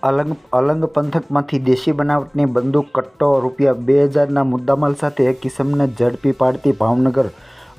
અલંગ અલંગ પંથકમાંથી દેશી બનાવટની બંદૂક કટ્ટો રૂપિયા બે હજારના મુદ્દામાલ સાથે એક કિસમને ઝડપી પાડતી ભાવનગર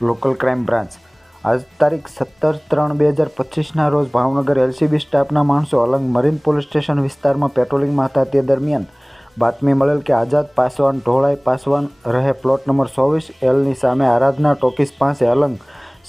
લોકલ ક્રાઇમ બ્રાન્ચ આજ તારીખ સત્તર ત્રણ બે હજાર પચીસના રોજ ભાવનગર એલસીબી સ્ટાફના માણસો અલંગ મરીન પોલીસ સ્ટેશન વિસ્તારમાં પેટ્રોલિંગમાં હતા. તે દરમિયાન બાતમી મળેલ કે આઝાદ પાસવાન, ઢોળાઈ પાસવાન રહે પ્લોટ નંબર ચોવીસ એલની સામે આરાધના ટોકીસ પાસે અલંગ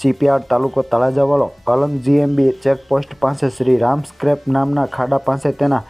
સીપીઆર તાલુકો તળાજાવાળો અલંગ જીએમબી ચેકપોસ્ટ પાસે શ્રી રામ સ્ક્રેપ નામના ખાડા પાસે તેના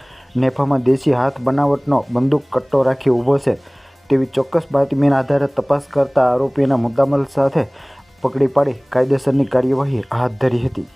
નેફામાં દેશી હાથ બનાવટનો બંદૂક કટ્ટો રાખી ઊભો છે. તેવી ચોક્કસ બાતમીના આધારે તપાસ કરતા આરોપીના મુદ્દામલ સાથે પકડી પાડી કાયદેસરની કાર્યવાહી હાથ ધરી હતી.